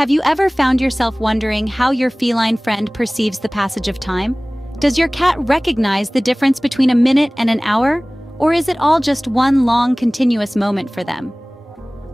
Have you ever found yourself wondering how your feline friend perceives the passage of time? Does your cat recognize the difference between a minute and an hour? Or is it all just one long, continuous moment for them?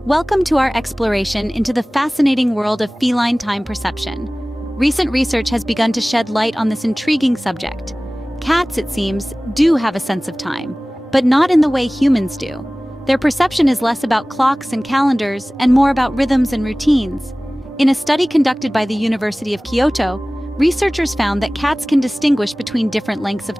Welcome to our exploration into the fascinating world of feline time perception. Recent research has begun to shed light on this intriguing subject. Cats, it seems, do have a sense of time, but not in the way humans do. Their perception is less about clocks and calendars and more about rhythms and routines. In a study conducted by the University of Kyoto, researchers found that cats can distinguish between different lengths of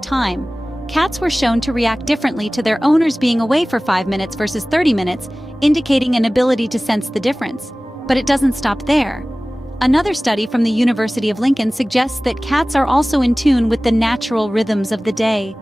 time. Cats were shown to react differently to their owners being away for 5 minutes versus 30 minutes, indicating an ability to sense the difference. But it doesn't stop there. Another study from the University of Lincoln suggests that cats are also in tune with the natural rhythms of the day.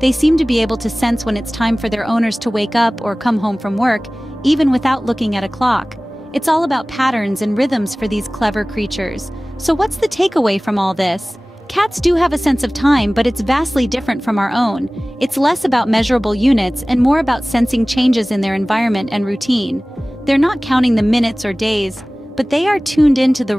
They seem to be able to sense when it's time for their owners to wake up or come home from work, even without looking at a clock. It's all about patterns and rhythms for these clever creatures. So what's the takeaway from all this? Cats do have a sense of time, but it's vastly different from our own. It's less about measurable units and more about sensing changes in their environment and routine. They're not counting the minutes or days, but they are tuned into the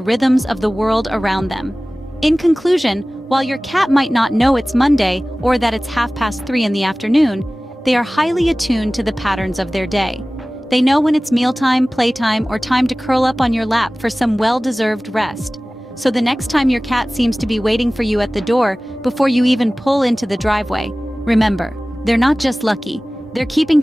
rhythms of the world around them. In conclusion, while your cat might not know it's Monday or that it's half past three in the afternoon, they are highly attuned to the patterns of their day. They know when it's mealtime, playtime, or time to curl up on your lap for some well-deserved rest. So the next time your cat seems to be waiting for you at the door before you even pull into the driveway, remember, they're not just lucky, they're keeping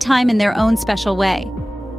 time in their own special way.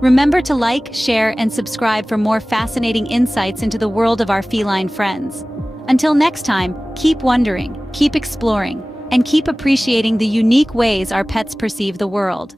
Remember to like, share, and subscribe for more fascinating insights into the world of our feline friends. Until next time, keep wondering, keep exploring, and keep appreciating the unique ways our pets perceive the world.